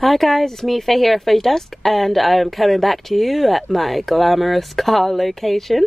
Hi guys, it's me Faye here at Faedusk and I'm coming back to you at my glamorous car location.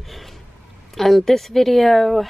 And this video,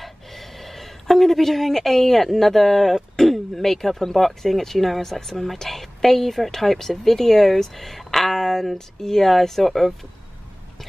I'm going to be doing a, another makeup unboxing. It's, you know, it's like some of my favourite types of videos. And yeah, I sort of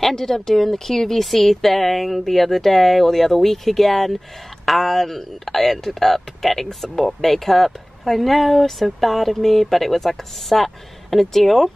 ended up doing the QVC thing the other day or the other week again. And I ended up getting some more makeup I know, so bad of me, but it was like a set and a deal.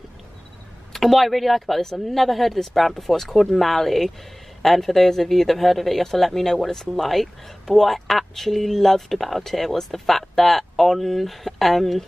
And what I really like about this, I've never heard of this brand before, it's called Mally. And for those of you that have heard of it, you have to let me know what it's like. But what I actually loved about it was the fact that on um,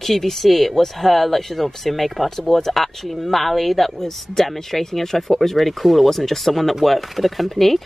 QVC, it was her, like she's obviously a makeup artist, was actually Mally that was demonstrating it, which I thought was really cool. It wasn't just someone that worked for the company.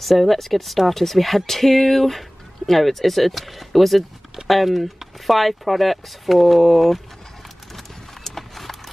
So let's get started. So we had two, no, it's, it's a, it was a um, five products for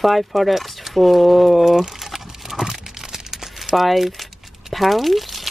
five products for five pounds?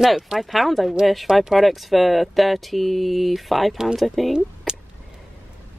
No five pounds I wish. Five products for 35 pounds I think.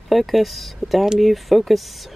Focus damn you focus.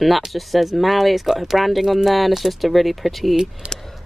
And that just says Mally it's got her branding on there and it's just a really pretty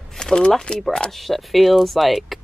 fluffy brush that feels like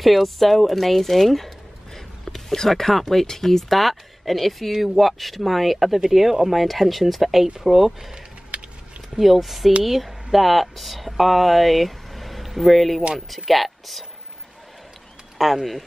feels so amazing. So I can't wait to use that. And if you watched my other video on my intentions for April you'll see that I really want to get um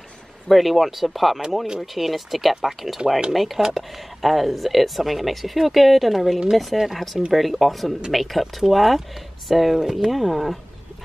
really want to part of my morning routine is to get back into wearing makeup as it's something that makes me feel good and I really miss it. I have some really awesome makeup to wear. So yeah.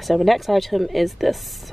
So the next item is this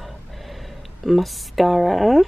mascara.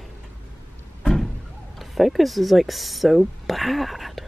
The focus is like so bad.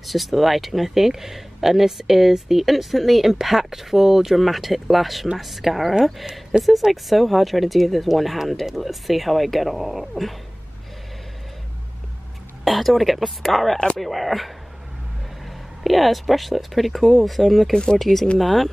It's just the lighting, I think. And this is the Instantly Impactful Dramatic Lash Mascara. This is like so hard trying to do this one-handed. Let's see how I get on. I don't want to get mascara everywhere. But yeah, this brush looks pretty cool, so I'm looking forward to using that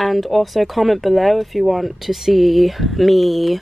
and also comment below if you want to see me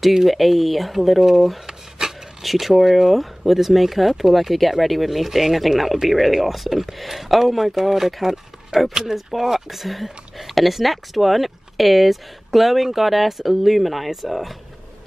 do a little tutorial with his makeup or like a get ready with me thing. I think that would be really awesome. Oh my god, I can't open this box. and this next one is Glowing Goddess Luminizer.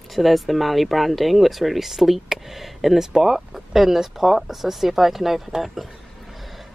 So there's the Mally branding, looks really sleek in this box, in this pot. So see if I can open it.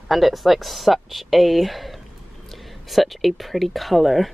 And it's like such a such a pretty color.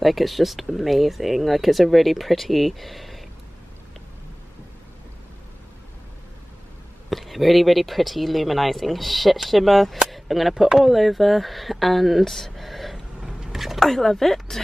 Like it's just amazing. Like it's a really pretty really really pretty luminizing shit shimmer I'm gonna put all over and I love it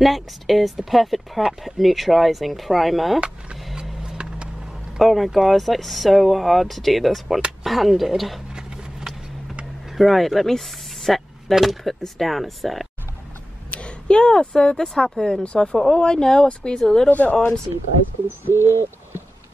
next is the perfect prep neutralizing primer oh my god it's like so hard to do this one handed Right, let me set, let me put this down a sec. Yeah, so this happened. So I thought, oh, I know, I'll squeeze a little bit on so you guys can see it.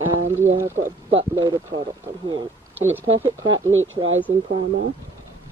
And yeah, I've got a buttload of product on here. And it's Perfect Prep Neutralizing Primer.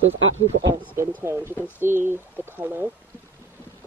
So it's actually for all skin tones. You can see the colour.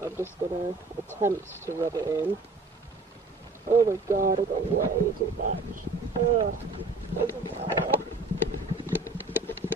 I'm just gonna attempt to rub it in. Oh my god, I got way too much.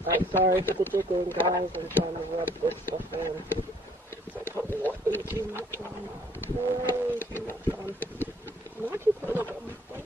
I'm sorry for the jiggling, guys. I'm trying to rub this stuff in. So I put way too much on. Way too much on. I'm actually putting it on my face.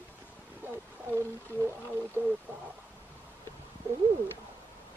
Like, um, see how we go with that. Ooh,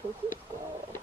this is good.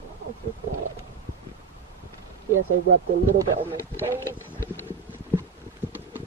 Wow, this is good. Yes, I rubbed a little bit on my face.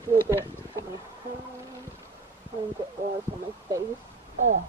A little bit on my hands. And a bit on my face. Oh.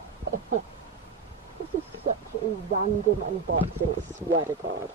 this is such a random unboxing, swear to God.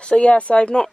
So yeah, so I've not...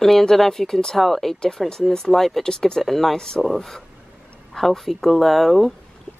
I mean, I don't know if you can tell a difference in this light, but just gives it a nice sort of healthy glow.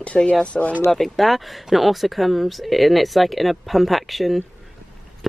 So yeah, so I'm loving that. And it also comes, and it's like in a pump action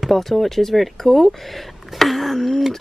bottle, which is really cool. And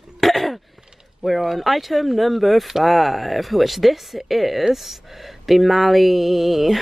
we're on item number five, which this is the Mally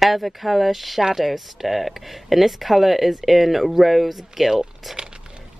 Evercolor Shadow Stick. And this color is in Rose Gilt.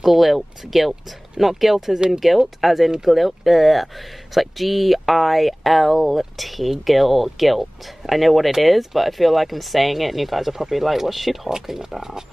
Glilt, Gilt. Not guilt as in guilt, as in glilt. Ugh. It's like G I L T, Gil, Gilt. I know what it is, but I feel like I'm saying it and you guys are probably like, what's she talking about?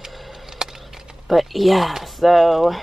But yeah, so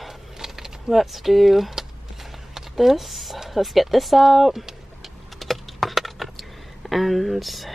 let's do this. Let's get this out. And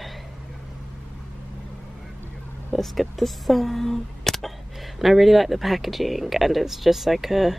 let's get this out. And I really like the packaging and it's just like a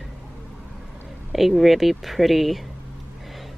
a really pretty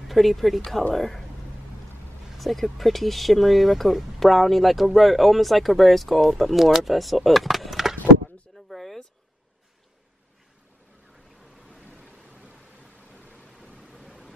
pretty pretty color. It's like a pretty shimmery like a brownie like a rose almost like a rose gold but more of a sort of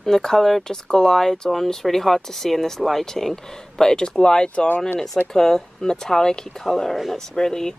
and the color just glides on. It's really hard to see in this lighting but it just glides on and it's like a metallic color and it's really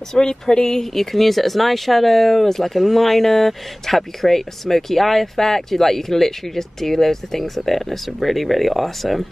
it's really pretty. You can use it as an eyeshadow as like a liner to help you create a smoky eye effect. You like you can literally just do loads of things with it and it's really really awesome.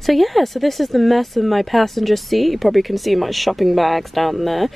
So yeah so this is the mess of my passenger seat. You probably can see my shopping bags down there.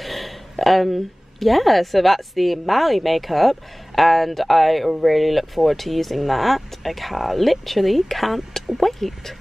Um yeah, so that's the Mally makeup and I really look forward to using that. I can literally can't wait.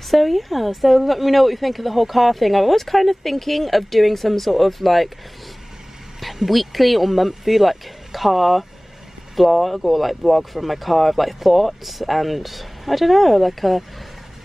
So yeah, so let me know what you think of the whole car thing. I was kind of thinking of doing some sort of like weekly or monthly like car vlog or like vlog from my car of like thoughts and I don't know like a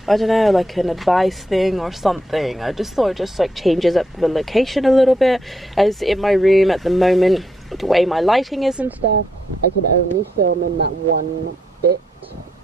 I don't know, like an advice thing or something. I just thought it just like changes up the location a little bit. As in my room at the moment, the way my lighting is and stuff, I can only film in that one bit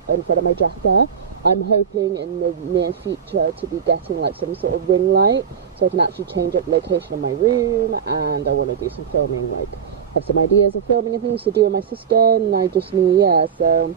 in front of my dresser. I'm hoping in the near future to be getting like some sort of ring light so I can actually change up the location of my room and I want to do some filming like have some ideas of filming and things to do with my sister and I just knew yeah so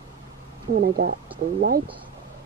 when I get the light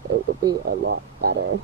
it would be a lot better.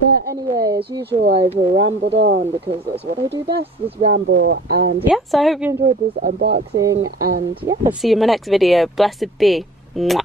But anyway, as usual, I've rambled on because that's what I do best, is ramble. And yeah, so I hope you enjoyed this unboxing. And yeah, I'll see you in my next video. Blessed be. Mwah.